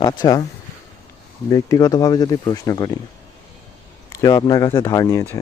আচ্ছা ব্যক্তিগতভাবে যদি প্রশ্ন করি, কেউ আপনার কাছে ধার নিয়েছে,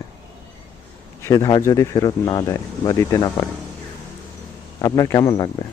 সে ধার যদি ফেরত না দেয় বা দিতে না পারে, আপনার কেমন লাগবে?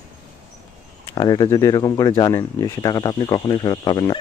আর এটা যদি এরকম করে জানেন যে সে টাকাটা আপনি কখনোই ফেরত পাবেন না,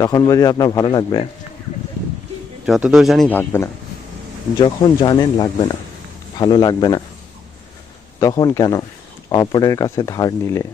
তখন বুঝি আপনার ভালো লাগবে। যতদূর জানি লাগবে না, যখন জানেন লাগবে না, ভালো লাগবে না, তখন কেন অপরের কাছে ধার নিলে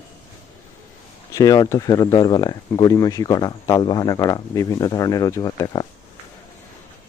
সেই অর্থ ফেরত দেওয়ার বেলায় গড়িমসি করা, তালবাহানা করা, বিভিন্ন ধরনের অজুহাত দেখা।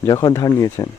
যখন ধার নিয়েছেন,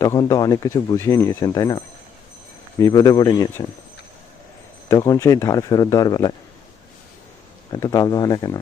তখন তো অনেক কিছু বুঝিয়ে নিয়েছেন, তাই না? বিপদে পড়ে নিয়েছেন। তখন সেই ধার ফেরত দেওয়ার বেলায় এত তালবাহানা কেন?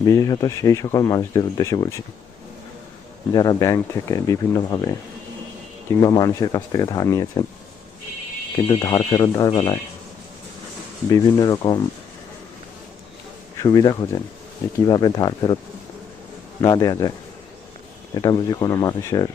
বিশেষত সেই সকল মানুষদের উদ্দেশ্যে বলছি, যারা ব্যাংক থেকে বিভিন্নভাবে কিংবা মানুষের কাছ থেকে ধার নিয়েছেন, কিন্তু ধার ফেরত দেওয়ার বেলায় বিভিন্ন রকম সুবিধা খোঁজেন যে কীভাবে ধার ফেরত না দেওয়া যায়। এটা বুঝি কোনো মানুষের,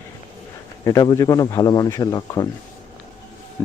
এটা বুঝি কোনো ভালো মানুষের লক্ষণ।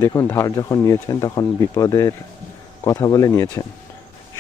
দেখুন, ধার যখন নিয়েছেন, তখন বিপদের কথা বলে নিয়েছেন।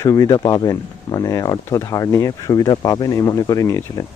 সুবিধা পাবেন মানে অর্থ ধার নিয়ে সুবিধা পাবেন এই মনে করে নিয়েছিলেন।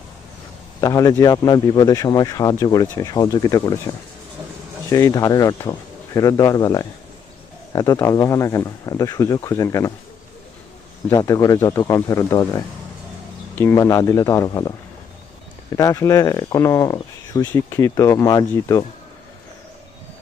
তাহলে যে আপনার বিপদের সময় সাহায্য করেছে, সহযোগিতা করেছে, সেই ধারের অর্থ ফেরত দেওয়ার বেলায় এত তালবাহানা কেন? এত সুযোগ খুঁজেন কেন? যাতে করে যত কম ফেরত দেওয়া যায়, কিংবা না দিলে তো আরও ভালো। এটা আসলে কোনো সুশিক্ষিত, মার্জিত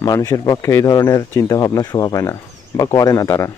মানুষের পক্ষে এই ধরনের চিন্তাভাবনা শোভা পায় না, বা করে না তারা।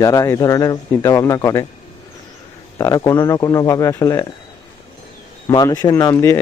যারা এই ধরনের চিন্তাভাবনা করে, তারা কোনো না কোনোভাবে আসলে মানুষের নাম দিয়ে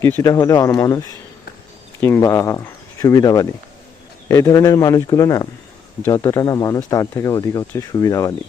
কিছুটা হলেও অনমানুষ কিংবা সুবিধাবাদী। এই ধরনের মানুষগুলো না, যতটা না মানুষ তার থেকে অধিক হচ্ছে সুবিধাবাদী।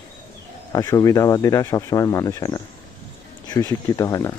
আর সুবিধাবাদীরা সবসময় মানুষ হয় না, সুশিক্ষিত হয় না,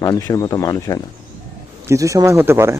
মানুষের মতো মানুষ হয় না। কিছু সময় হতে পারে